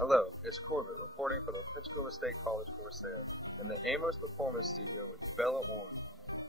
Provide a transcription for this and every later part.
is Corbett reporting for the Pensacola State College Corsair in the Amos Performance Studio with Bella Orange,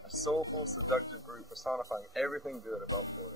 a soulful, seductive group personifying everything good about Florida.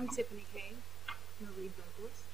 I'm Tiffany Kay. I'm the lead vocalist.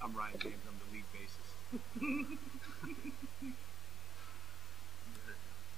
I'm Ryan James. I'm the lead bassist.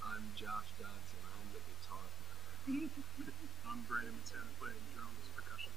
I'm Josh Dodson. I'm the guitar player. I'm Brandon Montana playing drums, percussion.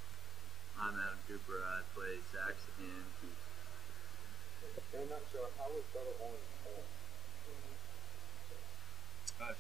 I'm Adam Cooper. I play sax and keys. In a nutshell, how was Bella Orange born? Uh.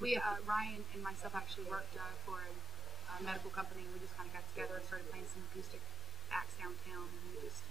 We, uh, Ryan and myself actually worked uh, for a, a medical company. We just kind of got together and started playing some acoustic acts downtown, and we just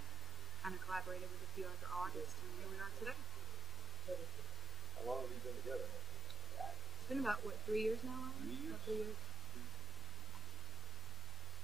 kind of collaborated with a few other artists, and here we are today. How long have you been together? It's been about what three years now. Ryan? Three years. About three years.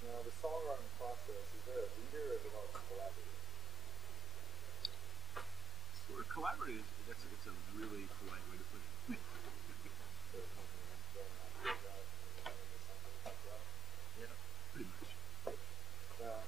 Now, the songwriting process, is there a leader or is it all collaborative? Sort of collaborative. That's it's a really polite way to put it. yeah, pretty much. Now,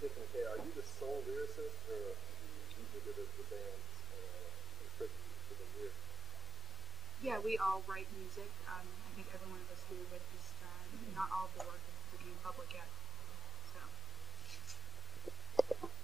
Tiffany are you the sole lyricist or the, the to? Yeah, we all write music. Um, I think every one of us do, but just uh, not all of the work is became public yet. So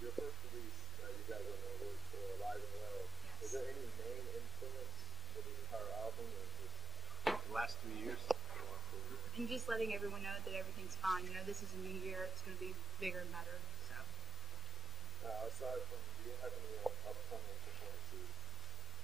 Your first release, uh, you guys are known for Alive and Well. Yes. Is there any main influence for the entire album or it The last three years. and just letting everyone know that everything's fine. You know, this is a new year. It's going to be bigger and better. So. uh, aside from, do you have any uh, upcoming performances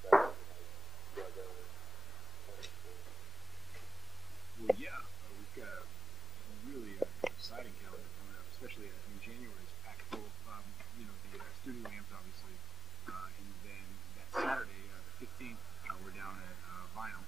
that you guys are planning for? Well, yeah, uh, we've got a really uh, exciting calendar coming up, especially uh, in January. It's packed full. Um, you know, the uh, studio amps, obviously, uh, and then that Saturday, uh, the 15th, uh, we're down at uh, Vinyl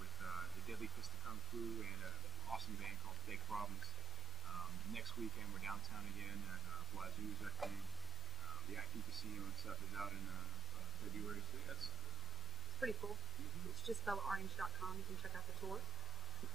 with uh, the Deadly Fist of Kung Fu and an awesome band called Fake Problems. Um, next weekend, we're downtown again at uh, Wazoo's, I think. Uh, the IP Casino and stuff is out in uh, uh, February, so yeah, it's It's pretty cool. It's just bellaorange.com. You can check out the tour. Yeah.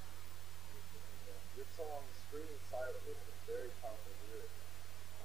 Your song "Screaming Silently" is a very powerful lyric.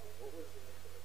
Um, what was the name of it?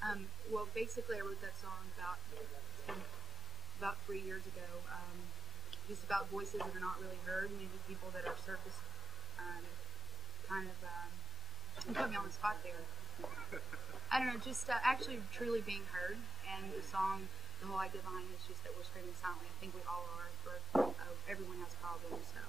Um, well, basically, I wrote that song about about three years ago. Um, just about voices that are not really heard, maybe people that are surface um, kind of. Um, put me on the spot there. I don't know, just uh, actually truly being heard, and the song, the whole idea behind it is just that we're screaming silently. I think we all are. For uh, everyone has problems, so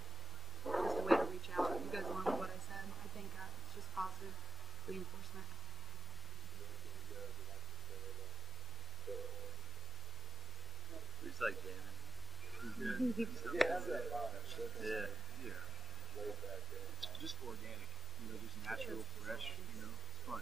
just a way to reach out. It goes along with what I said. I think uh, it's just positive reinforcement. We just like jamming. Yeah. Yeah. just organic, you know, just natural, fresh, you know, it's fun.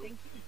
Thank you.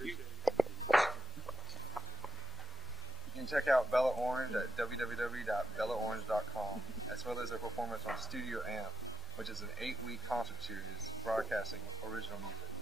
You can check out Bella Orange at www.bellaorange.com, as well as their performance on Studio Amp, which is an eight-week concert series broadcasting original music.